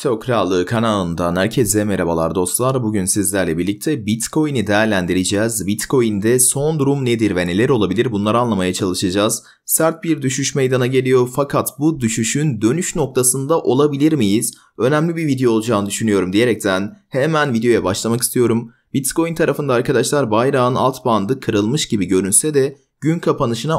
Kripto Krallığı kanalından herkese merhabalar dostlar. Bugün sizlerle birlikte Bitcoin'i değerlendireceğiz. Bitcoin'de son durum nedir ve neler olabilir bunları anlamaya çalışacağız. Sert bir düşüş meydana geliyor fakat bu düşüşün dönüş noktasında olabilir miyiz? Önemli bir video olacağını düşünüyorum diyerekten hemen videoya başlamak istiyorum. Bitcoin tarafında arkadaşlar bayrağın alt bandı kırılmış gibi görünse de gün kapanışına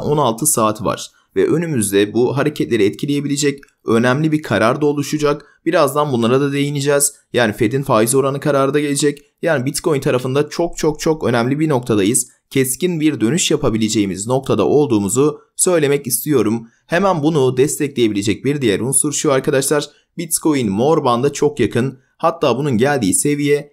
16 saat var ve önümüzde bu hareketleri etkileyebilecek önemli bir karar da oluşacak. Birazdan bunlara da değineceğiz. Yani Fed'in faiz oranı kararı da gelecek. Yani Bitcoin tarafında çok çok çok önemli bir noktadayız. Keskin bir dönüş yapabileceğimiz noktada olduğumuzu söylemek istiyorum. Hemen bunu destekleyebilecek bir diğer unsur şu arkadaşlar. Bitcoin mor banda çok yakın. Hatta bunun geldiği seviye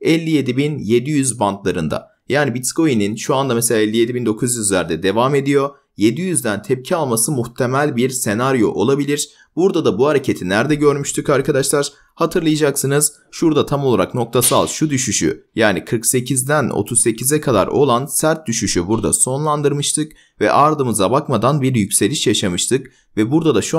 57.700 bantlarında. Yani Bitcoin'in şu anda mesela 57.900'lerde devam ediyor 700'den tepki alması muhtemel bir senaryo olabilir. Burada da bu hareketi nerede görmüştük arkadaşlar? Hatırlayacaksınız şurada tam olarak noktasal şu düşüşü yani 48'den 38'e kadar olan sert düşüşü burada sonlandırmıştık ve ardımıza bakmadan bir yükseliş yaşamıştık ve burada da şu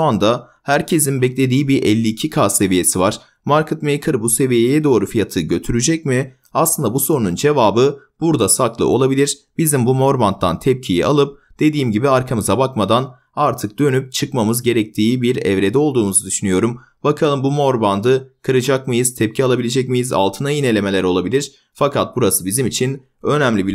anda herkesin beklediği bir 52k seviyesi var. Market Maker bu seviyeye doğru fiyatı götürecek mi? Aslında bu sorunun cevabı burada saklı olabilir. Bizim bu morbanttan tepkiyi alıp dediğim gibi arkamıza bakmadan artık dönüp çıkmamız gerektiği bir evrede olduğumuzu düşünüyorum. Bakalım bu mor bandı kıracak mıyız, tepki alabilecek miyiz, altına inelemeler olabilir. Fakat burası bizim için önemli bir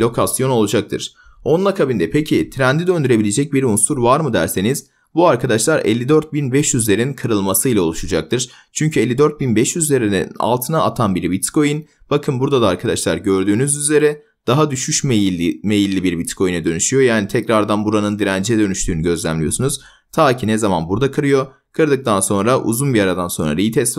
lokasyon olacaktır. Onun akabinde peki trendi döndürebilecek bir unsur var mı derseniz bu arkadaşlar 54.500'lerin kırılmasıyla oluşacaktır. Çünkü 54.500'lerin altına atan bir Bitcoin. Bakın burada da arkadaşlar gördüğünüz üzere daha düşüş meyilli, meyilli bir Bitcoin'e dönüşüyor. Yani tekrardan buranın dirence dönüştüğünü gözlemliyorsunuz. Ta ki ne zaman burada kırıyor. Kırdıktan sonra uzun bir aradan sonra retest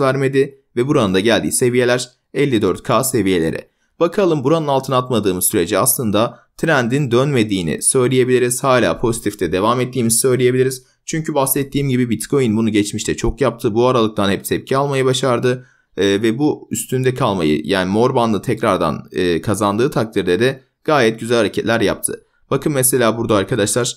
vermedi ve buranın da geldiği seviyeler 54K seviyeleri. Bakalım buranın altına atmadığımız sürece aslında trendin dönmediğini söyleyebiliriz. Hala pozitifte devam ettiğimizi söyleyebiliriz. Çünkü bahsettiğim gibi Bitcoin bunu geçmişte çok yaptı. Bu aralıktan hep tepki almayı başardı e, ve bu üstünde kalmayı yani mor bandı tekrardan e, kazandığı takdirde de gayet güzel hareketler yaptı. Bakın mesela burada arkadaşlar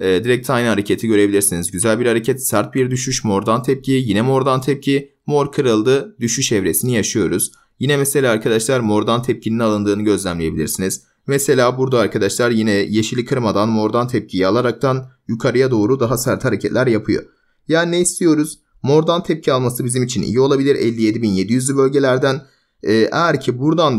e, direkt aynı hareketi görebilirsiniz. Güzel bir hareket, sert bir düşüş, mordan tepki, yine mordan tepki, mor kırıldı, düşüş evresini yaşıyoruz. Yine mesela arkadaşlar mordan tepkinin alındığını gözlemleyebilirsiniz. Mesela burada arkadaşlar yine yeşili kırmadan mordan tepkiyi alaraktan yukarıya doğru daha sert hareketler yapıyor. Yani ne istiyoruz? Mordan tepki alması bizim için iyi olabilir 57.700'lü bölgelerden. Ee, eğer ki buradan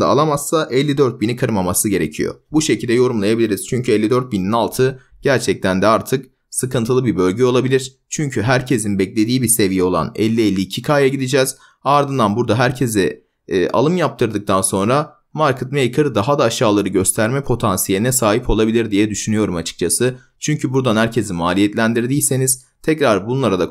da alamazsa 54.000'i kırmaması gerekiyor. Bu şekilde yorumlayabiliriz. Çünkü 54.000'in altı gerçekten de artık sıkıntılı bir bölge olabilir. Çünkü herkesin beklediği bir seviye olan 50-52K'ya gideceğiz. Ardından burada herkese e, alım yaptırdıktan sonra market maker daha da aşağıları gösterme potansiyeline sahip olabilir diye düşünüyorum açıkçası. Çünkü buradan herkesi maliyetlendirdiyseniz tekrar bunlara da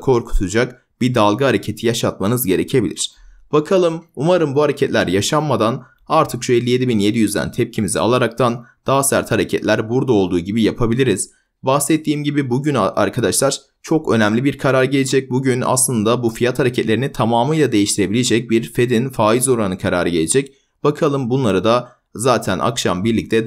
korkutacak bir dalga hareketi yaşatmanız gerekebilir. Bakalım umarım bu hareketler yaşanmadan artık şu 57.700'den tepkimizi alaraktan daha sert hareketler burada olduğu gibi yapabiliriz. Bahsettiğim gibi bugün arkadaşlar çok önemli bir karar gelecek. Bugün aslında bu fiyat hareketlerini tamamıyla değiştirebilecek bir Fed'in faiz oranı kararı gelecek. Bakalım bunları da zaten akşam birlikte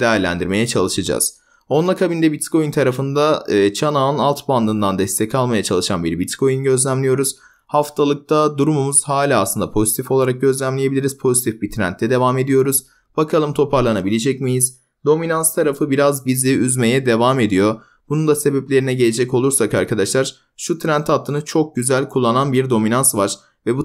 değerlendirmeye çalışacağız. Onun akabinde Bitcoin tarafında e, çanağın alt bandından destek almaya çalışan bir Bitcoin gözlemliyoruz. Haftalıkta durumumuz hala aslında pozitif olarak gözlemleyebiliriz. Pozitif bir trendde devam ediyoruz. Bakalım toparlanabilecek miyiz? Dominans tarafı biraz bizi üzmeye devam ediyor. Bunun da sebeplerine gelecek olursak arkadaşlar şu trend hattını çok güzel kullanan bir dominans var ve bu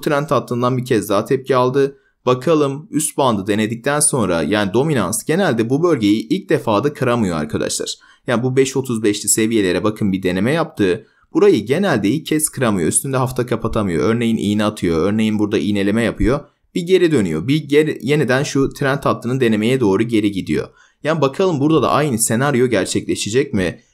trend hattından bir kez daha tepki aldı. Bakalım üst bandı denedikten sonra yani dominans genelde bu bölgeyi ilk defada kıramıyor arkadaşlar. Yani bu 5.35'li seviyelere bakın bir deneme yaptı. Burayı genelde ilk kez kıramıyor. Üstünde hafta kapatamıyor. Örneğin iğne atıyor. Örneğin burada iğneleme yapıyor. Bir geri dönüyor. Bir geri, yeniden şu trend hattının denemeye doğru geri gidiyor. Yani bakalım burada da aynı senaryo gerçekleşecek mi?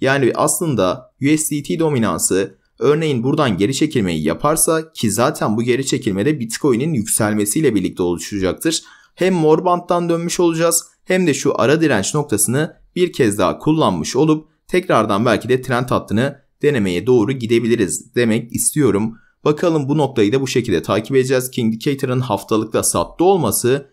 Yani aslında USDT dominansı örneğin buradan geri çekilmeyi yaparsa ki zaten bu geri çekilmede Bitcoin'in yükselmesiyle birlikte oluşacaktır. Hem mor banttan dönmüş olacağız hem de şu ara direnç noktasını bir kez daha kullanmış olup tekrardan belki de trend hattını denemeye doğru gidebiliriz demek istiyorum. Bakalım bu noktayı da bu şekilde takip edeceğiz. Kindicator'ın haftalıkta sattı olması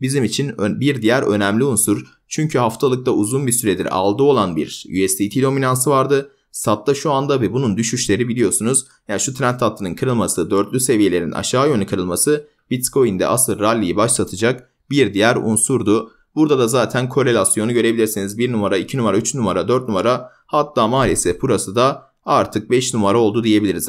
bizim için bir diğer önemli unsur. Çünkü haftalıkta uzun bir süredir aldı olan bir USDT dominansı vardı. Satta şu anda ve bunun düşüşleri biliyorsunuz. Yani şu trend hattının kırılması, dörtlü seviyelerin aşağı yönlü kırılması Bitcoin'de asıl rally'yi başlatacak bir diğer unsurdu. Burada da zaten korelasyonu görebilirsiniz. 1 numara, 2 numara, 3 numara, 4 numara hatta maalesef burası da artık 5 numara oldu diyebiliriz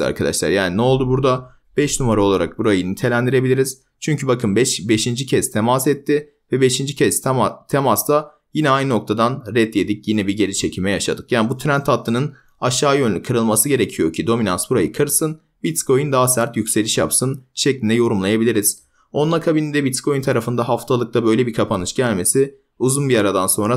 arkadaşlar. Yani ne oldu burada? 5 numara olarak burayı nitelendirebiliriz. Çünkü bakın 5. Beş, 5. kez temas etti ve 5. kez tema, temasta yine aynı noktadan red yedik. Yine bir geri çekime yaşadık. Yani bu trend hattının aşağı yönlü kırılması gerekiyor ki dominans burayı kırsın. Bitcoin daha sert yükseliş yapsın şeklinde yorumlayabiliriz. Onun akabinde Bitcoin tarafında haftalıkta böyle bir kapanış gelmesi uzun bir aradan sonra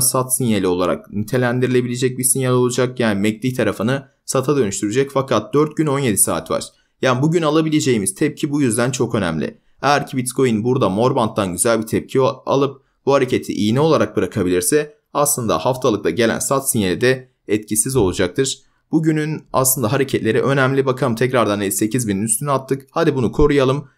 sat sinyali olarak nitelendirilebilecek bir sinyal olacak. Yani MACD tarafını sata dönüştürecek fakat 4 gün 17 saat var. Yani bugün alabileceğimiz tepki bu yüzden çok önemli. Eğer ki Bitcoin burada mor banttan güzel bir tepki alıp bu hareketi iğne olarak bırakabilirse aslında haftalıkta gelen sat sinyali de etkisiz olacaktır. Bugünün aslında hareketleri önemli. Bakalım tekrardan 58.000'in üstüne attık. Hadi bunu koruyalım.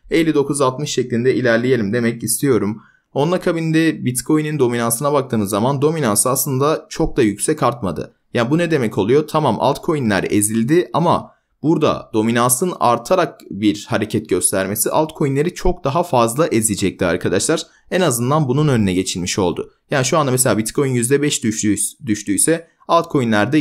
59-60 şeklinde ilerleyelim demek istiyorum. Onun akabinde Bitcoin'in dominansına baktığınız zaman dominans aslında çok da yüksek artmadı. Yani bu ne demek oluyor? Tamam altcoin'ler ezildi ama burada dominansın artarak bir hareket göstermesi altcoin'leri çok daha fazla ezecekti arkadaşlar. En azından bunun önüne geçilmiş oldu. Yani şu anda mesela Bitcoin %5 düştüyse altcoin'lerde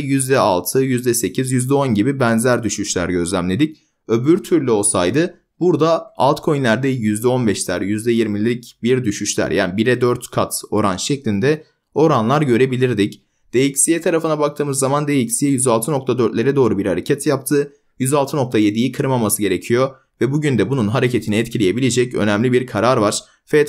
%6, %8, %10 gibi benzer düşüşler gözlemledik. Öbür türlü olsaydı burada altcoin'lerde %15'ler, %20'lik bir düşüşler yani 1'e 4 kat oran şeklinde oranlar görebilirdik. DXY tarafına baktığımız zaman DXY 106.4'lere doğru bir hareket yaptı. 106.7'yi kırmaması gerekiyor ve bugün de bunun hareketini etkileyebilecek önemli bir karar var. Fed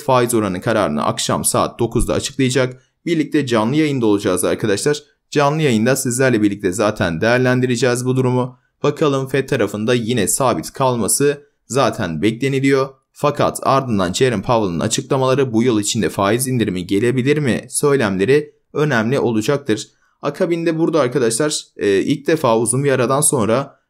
faiz oranı kararını akşam saat 9'da açıklayacak. Birlikte canlı yayında olacağız arkadaşlar. Canlı yayında sizlerle birlikte zaten değerlendireceğiz bu durumu. Bakalım Fed tarafında yine sabit kalması zaten bekleniliyor. Fakat ardından Jerome Powell'ın açıklamaları bu yıl içinde faiz indirimi gelebilir mi söylemleri önemli olacaktır. Akabinde burada arkadaşlar e, ilk defa uzun bir aradan sonra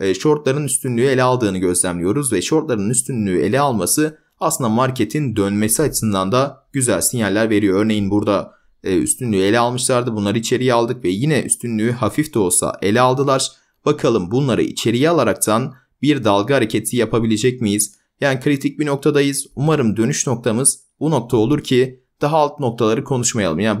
e, shortların üstünlüğü ele aldığını gözlemliyoruz ve shortların üstünlüğü ele alması aslında marketin dönmesi açısından da güzel sinyaller veriyor. Örneğin burada e, üstünlüğü ele almışlardı. Bunları içeriye aldık ve yine üstünlüğü hafif de olsa ele aldılar. Bakalım bunları içeriye alaraktan bir dalga hareketi yapabilecek miyiz? Yani kritik bir noktadayız. Umarım dönüş noktamız bu nokta olur ki daha alt noktaları konuşmayalım. Yani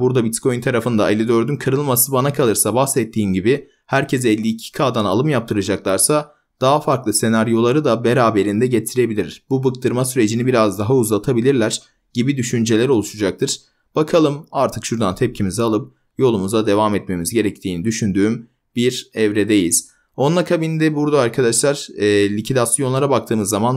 burada Bitcoin tarafında 54'ün kırılması bana kalırsa bahsettiğim gibi herkese 52K'dan alım yaptıracaklarsa daha farklı senaryoları da beraberinde getirebilir. Bu bıktırma sürecini biraz daha uzatabilirler gibi düşünceler oluşacaktır. Bakalım artık şuradan tepkimizi alıp yolumuza devam etmemiz gerektiğini düşündüğüm bir evredeyiz. Onun akabinde burada arkadaşlar e, likidasyonlara baktığımız zaman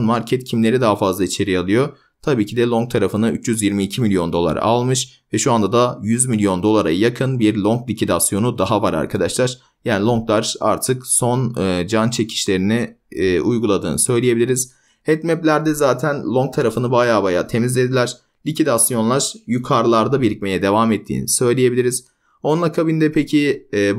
market kimleri daha fazla içeri alıyor? Tabii ki de long tarafını 322 milyon dolar almış ve şu anda da 100 milyon dolara yakın bir long likidasyonu daha var arkadaşlar. Yani longlar artık son e, can çekişlerini e, uyguladığını söyleyebiliriz. Headmap'lerde zaten long tarafını baya baya temizlediler. Likidasyonlar yukarılarda birikmeye devam ettiğini söyleyebiliriz. Onun akabinde peki e,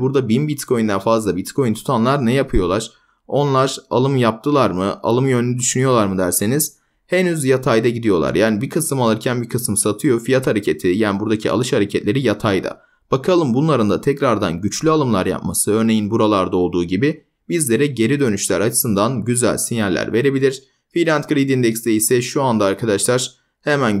burada 1000 Bitcoin'den fazla Bitcoin tutanlar ne yapıyorlar? Onlar alım yaptılar mı? Alım yönünü düşünüyorlar mı derseniz henüz yatayda gidiyorlar. Yani bir kısım alırken bir kısım satıyor. Fiyat hareketi yani buradaki alış hareketleri yatayda. Bakalım bunların da tekrardan güçlü alımlar yapması örneğin buralarda olduğu gibi bizlere geri dönüşler açısından güzel sinyaller verebilir. Fear and Greed Index'te ise şu anda arkadaşlar hemen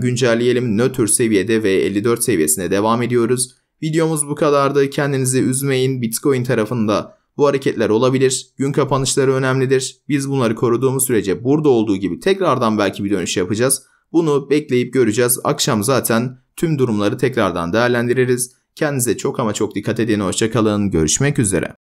güncelleyelim. Nötr seviyede ve 54 seviyesine devam ediyoruz. Videomuz bu kadardı. Kendinizi üzmeyin. Bitcoin tarafında bu hareketler olabilir. Gün kapanışları önemlidir. Biz bunları koruduğumuz sürece burada olduğu gibi tekrardan belki bir dönüş yapacağız. Bunu bekleyip göreceğiz. Akşam zaten tüm durumları tekrardan değerlendiririz. Kendinize çok ama çok dikkat edin. Hoşçakalın. Görüşmek üzere.